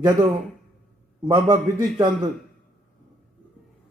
ਜਦੋਂ ਬਾਬਾ ਵਿਧੀ ਚੰਦ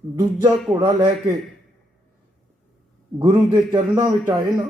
ਦੂਜਾ ਘੋੜਾ ਲੈ ਕੇ ਗੁਰੂ ਦੇ ਚਰਨਾਂ ਵਿੱਚ ਆਏ ਨਾ,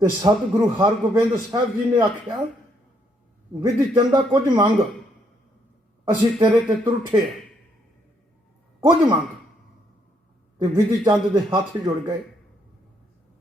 ਤੇ ਸਤਿਗੁਰੂ ਹਰਗੋਬਿੰਦ ਸਾਹਿਬ ਜੀ ਨੇ ਆਖਿਆ, ਵਿਧੀ ਚੰਦਾ ਕੁਝ ਮੰਗ, ਅਸੀਂ ਤੇਰੇ ਤੇ ਤੁਰਠੇ ਕੁਝ ਮੰਗ। ਤੇ ਵਿਧੀ ਚੰਦ ਦੇ ਹੱਥ ਜੁੜ ਗਏ।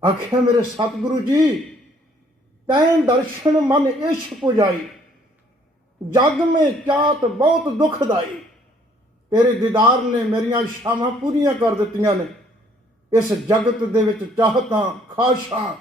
ਆਖਿਆ, ਮੇਰੇ ਸਤਿਗੁਰੂ ਜੀ, ਤੈਂ ਦਰਸ਼ਨ ਮਨ ਇਸ਼ ਪੁਜਾਈ। ਜਗ ਮੇ ਚਾਤ ਬਹੁਤ ਦੁਖਦਾਈ ਤੇਰੇ ਦੀਦਾਰ ਨੇ ਮੇਰੀਆਂ ਸ਼ਾਮਾਂ ਪੂਰੀਆਂ ਕਰ ਦਿੱਤੀਆਂ ਨੇ। ਇਸ ਜਗਤ ਦੇ ਵਿੱਚ ਚਾਹਤਾਂ, ਖਾਸ਼ਾਂ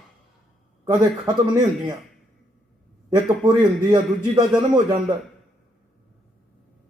ਕਦੇ ਖਤਮ ਨਹੀਂ ਹੁੰਦੀਆਂ। ਇੱਕ ਪੂਰੀ ਹੁੰਦੀ ਆ, ਦੂਜੀ ਦਾ ਜਨਮ ਹੋ ਜਾਂਦਾ। ਹੈ।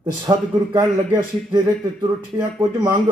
ਤੇ ਸਤਿਗੁਰੂ ਕਹਿਣ ਲੱਗਿਆ ਸੀ, ਤੇਰੇ ਤੇ ਤੁਰਠੀਆਂ ਕੁਝ ਮੰਗ।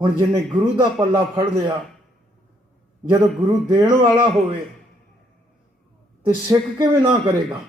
ਹੁਣ ਜਿਹਨੇ ਗੁਰੂ ਦਾ ਪੱਲਾ ਫੜ ਲਿਆ ਜਦੋਂ ਗੁਰੂ ਦੇਣ ਵਾਲਾ ਹੋਵੇ, ਤੇ ਸਿੱਖ ਕਿਵੇਂ ਨਾ ਕਰੇਗਾ?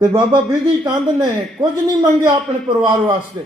ਤੇ ਬਾਬਾ ਵਿਧੀ ਚੰਦ ਨੇ ਕੁਝ ਨਹੀਂ ਮੰਗਿਆ ਆਪਣੇ ਪਰਿਵਾਰ ਵਾਸਤੇ।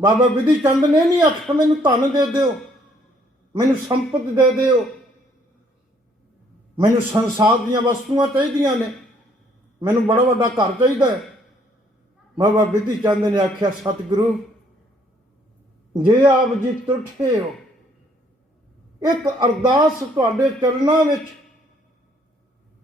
ਬਾਬਾ ਵਿਧੀ ਚੰਦ ਨੇ ਨਹੀਂ ਆਖਿਆ ਮੈਨੂੰ ਧਨ ਦੇ ਦਿਓ, ਮੈਨੂੰ ਸੰਪਤ ਦੇ ਦਿਓ, ਮੈਨੂੰ ਸੰਸਾਰ ਦੀਆਂ ਵਸਤੂਆਂ ਚਾਹੀਦੀਆਂ ਨੇ, ਮੈਨੂੰ ਬੜਾ ਵੱਡਾ ਘਰ ਚਾਹੀਦਾ ਹੈ। ਬਾਬਾ ਵਿਧੀ ਚੰਦ ਨੇ ਆਖਿਆ, ਸਤਿਗੁਰੂ, ਜੇ ਆਪ ਜੀ ਤੁਠੇ ਹੋ, ਇੱਕ ਅਰਦਾਸ ਤੁਹਾਡੇ ਚਰਨਾਂ ਵਿੱਚ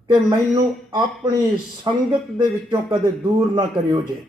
ਕਿ ਮੈਨੂੰ ਆਪਣੀ ਸੰਗਤ ਦੇ ਵਿੱਚੋਂ ਕਦੇ ਦੂਰ ਨਾ ਕਰਿਓ ਜੇ।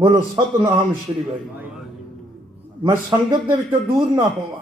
ਬੋਲੋ, ਸਤਨਾਮ ਸ਼੍ਰੀ ਵਾਹਿਗੁਰੂ। ਮੈਂ ਸੰਗਤ ਦੇ ਵਿੱਚੋਂ ਦੂਰ ਨਾ ਹੋਵਾਂ।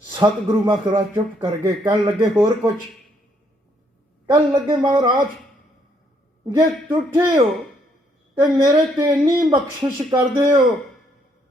ਸਤਿਗੁਰੂ ਮਹਾਰਾਜ ਚੁੱਪ ਕਰ ਗਏ। ਕਹਿਣ ਲੱਗੇ, ਹੋਰ ਕੁਝ ਕਹਿਣ ਲੱਗੇ, ਮਹਾਰਾਜ, ਜੇ ਟੁੱਟੇ ਹੋ ਤੇ ਮੇਰੇ ਤੇ ਇੰਨੀ ਬਖਸ਼ਿਸ਼ ਕਰਦੇ ਹੋ,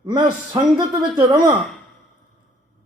ਮੈਂ ਸੰਗਤ ਵਿੱਚ ਰਵਾਂ।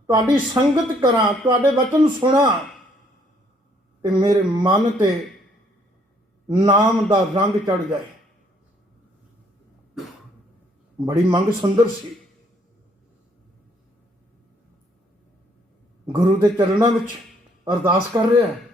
ਤੁਹਾਡੀ ਸੰਗਤ ਕਰਾਂ, ਤੁਹਾਡੇ ਵਚਨ ਸੁਣਾ। ਤੇ ਮੇਰੇ ਮਨ ਤੇ ਨਾਮ ਦਾ ਰੰਗ ਚੜ ਜਾਏ। ਬੜੀ ਮੰਗ ਸੁੰਦਰ ਸੀ। ਗੁਰੂ ਦੇ ਚਰਨਾਂ ਵਿੱਚ ਅਰਦਾਸ ਕਰ ਰਿਹਾ ਹੈ।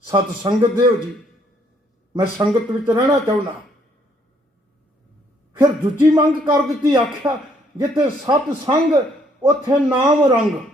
ਸਤ ਸੰਗਤ ਦਿਓ ਜੀ, ਮੈਂ ਸੰਗਤ ਵਿੱਚ ਰਹਿਣਾ ਚਾਹੁੰਦਾ। ਫਿਰ ਦੂਜੀ ਮੰਗ ਕਰ ਦਿੱਤੀ, ਆਖਿਆ, ਜਿੱਥੇ ਸਤ ਸੰਗ, ਉੱਥੇ ਨਾਮ ਰੰਗ।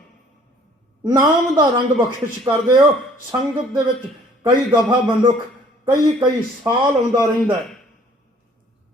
ਨਾਮ ਦਾ ਰੰਗ ਬਖਸ਼ਿਸ਼ ਕਰਦੇ ਹੋ। ਸੰਗਤ ਦੇ ਵਿੱਚ ਕਈ ਦਫਾ ਮਨੁੱਖ ਕਈ ਕਈ ਸਾਲ ਆਉਂਦਾ ਰਹਿੰਦਾ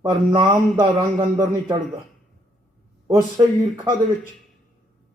ਪਰ ਨਾਮ ਦਾ ਰੰਗ ਅੰਦਰ ਨਹੀਂ ਚੜਦਾ ਉਸੇ ਈਰਖਾ ਦੇ ਵਿੱਚ,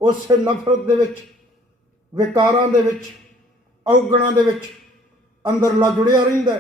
ਉਸੇ ਨਫ਼ਰਤ ਦੇ ਵਿੱਚ, ਵਿਕਾਰਾਂ ਦੇ ਵਿੱਚ, ਔਗਣਾਂ ਦੇ ਵਿੱਚ ਅੰਦਰਲਾ ਜੁੜਿਆ ਰਹਿੰਦਾ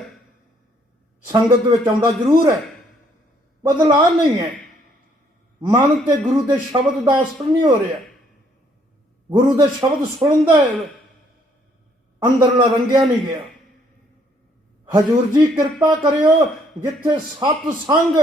ਸੰਗਤ ਵਿੱਚ ਆਉਂਦਾ ਜ਼ਰੂਰ ਹੈ, ਬਦਲਾਅ ਨਹੀਂ ਹੈ। ਮਨ ਤੇ ਗੁਰੂ ਦੇ ਸ਼ਬਦ ਦਾ ਅਸਰ ਨਹੀਂ ਹੋ ਰਿਹਾ। ਗੁਰੂ ਦੇ ਸ਼ਬਦ ਸੁਣਦਾ ਹੈ ਅੰਦਰਲਾ ਰੰਗਿਆ ਨਹੀਂ ਗਿਆ। ਹਜੂਰ ਜੀ, ਕਿਰਪਾ ਕਰਿਓ, ਜਿੱਥੇ ਸਤ ਸੰਗ,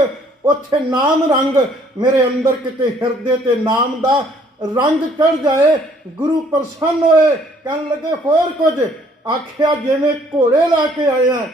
ਉੱਥੇ ਨਾਮ ਰੰਗ। ਮੇਰੇ ਅੰਦਰ ਕਿਤੇ ਹਿਰਦੇ ਤੇ ਨਾਮ ਦਾ ਰੰਗ ਚੜ ਜਾਏ, ਗੁਰੂ ਪ੍ਰਸੰਨ ਹੋਏ, ਕਹਿਣ ਲੱਗੇ, ਹੋਰ ਕੁਝ? ਆਖਿਆ, ਜਿਵੇਂ ਘੋੜੇ ਲਾ ਕੇ ਆਇਆ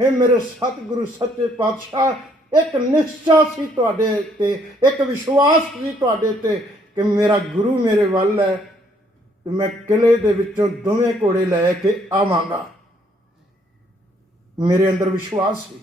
ਹੈ ਮੇਰੇ ਸਤਿਗੁਰੂ, ਸੱਚੇ ਪਾਤਸ਼ਾਹ, ਇੱਕ ਨਿਸ਼ਚਾ ਸੀ ਤੁਹਾਡੇ ਤੇ, ਇੱਕ ਵਿਸ਼ਵਾਸ ਸੀ ਤੁਹਾਡੇ ਤੇ ਕਿ ਮੇਰਾ ਗੁਰੂ ਮੇਰੇ ਵੱਲ ਹੈ, ਤੇ ਮੈਂ ਕਿਲੇ ਦੇ ਵਿੱਚੋਂ ਦੋਵੇਂ ਘੋੜੇ ਲੈ ਕੇ ਆਵਾਂਗਾ। ਮੇਰੇ ਅੰਦਰ ਵਿਸ਼ਵਾਸ ਸੀ।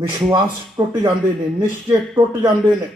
ਵਿਸ਼ਵਾਸ ਟੁੱਟ ਜਾਂਦੇ ਨੇ, ਨਿਸ਼ਚੇ ਟੁੱਟ ਜਾਂਦੇ ਨੇ।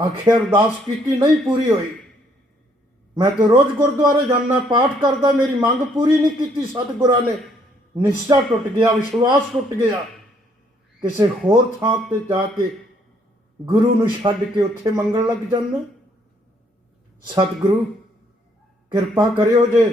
ਆਖਿਰ ਅਰਦਾਸ ਕੀਤੀ ਨਹੀਂ ਪੂਰੀ ਹੋਈ। ਮੈਂ ਤਾਂ ਰੋਜ਼ ਗੁਰਦੁਆਰੇ ਜਾਂਦਾ, ਪਾਠ ਕਰਦਾ, ਮੇਰੀ ਮੰਗ ਪੂਰੀ ਨਹੀਂ ਕੀਤੀ ਸਤਿਗੁਰਾਂ ਨੇ। ਨਿਸ਼ਚਾ ਟੁੱਟ ਗਿਆ, ਵਿਸ਼ਵਾਸ ਟੁੱਟ ਗਿਆ। ਕਿਸੇ ਹੋਰ ਥਾਂ ਤੇ ਜਾ ਕੇ ਗੁਰੂ ਨੂੰ ਛੱਡ ਕੇ ਉੱਥੇ ਮੰਗਣ ਲੱਗ ਜਾਂਦਾ। ਸਤਿਗੁਰੂ, ਕਿਰਪਾ ਕਰਿਓ ਜੇ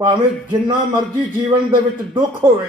ਭਾਵੇਂ ਜਿੰਨਾ ਮਰਜ਼ੀ ਜੀਵਨ ਦੇ ਵਿੱਚ ਦੁੱਖ ਹੋਵੇ,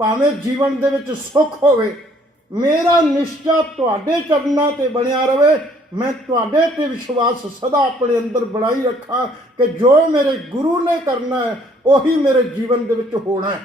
ਭਾਵੇਂ ਜੀਵਨ ਦੇ ਵਿੱਚ ਸੁੱਖ ਹੋਵੇ, ਮੇਰਾ ਨਿਸ਼ਚਾ ਤੁਹਾਡੇ ਚਰਨਾਂ ਤੇ ਬਣਿਆ ਰਵੇ। ਮੈਂ ਤੁਹਾਡੇ ਤੇ ਵਿਸ਼ਵਾਸ ਸਦਾ ਆਪਣੇ ਅੰਦਰ ਬਣਾਈ ਰੱਖਾਂ ਕਿ ਜੋ ਮੇਰੇ ਗੁਰੂ ਨੇ ਕਰਨਾ ਹੈ, ਉਹੀ ਮੇਰੇ ਜੀਵਨ ਦੇ ਵਿੱਚ ਹੋਣਾ ਹੈ।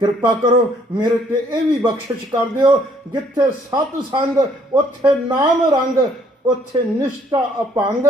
ਕਿਰਪਾ ਕਰੋ ਮੇਰੇ ਤੇ ਇਹ ਵੀ ਬਖਸ਼ਿਸ਼ ਕਰ ਦਿਓ, ਜਿੱਥੇ ਸਤ ਸੰਗ, ਉੱਥੇ ਨਾਮ ਰੰਗ, ਉੱਥੇ ਨਿਸ਼ਟਾ ਅਪੰਗ,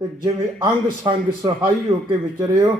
ਤੇ ਜਿਵੇਂ ਅੰਗ ਸੰਗ ਸਹਾਈ ਹੋ ਕੇ ਵਿਚਰਿਓ,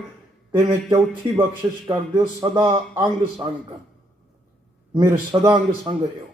ਤਿਵੇਂ ਚੌਥੀ ਬਖਸ਼ਿਸ਼ ਕਰ ਦਿਓ, ਸਦਾ ਅੰਗ ਸੰਗ। ਮੇਰੇ ਸਦਾ ਅੰਗ ਸੰਗ ਰਿਓ।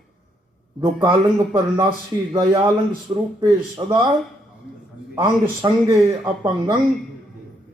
ਦੁਕਾਲੰਗ ਪਰਨਾਸੀ ਦਇਆਲੰਗ ਸਰੂਪੇ ਸਦਾ ਅੰਗ ਸੰਗੇ ਅਪੰਗੰ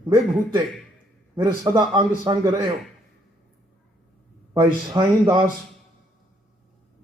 ਵਿਭੂਤੇ। ਮੇਰੇ ਸਦਾ ਅੰਗ ਸੰਗ ਰਹਿਓ ਭਾਈ ਸਾਈਂ ਦਾਸ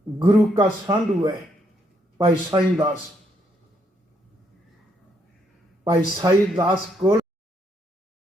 ਗੁਰੂ ਕਾ ਸਾਧੂ ਹੈ। ਭਾਈ ਸਾਈਂ ਦਾਸ। ਭਾਈ ਸਾਈਂ ਦਾਸ ਕੋਲ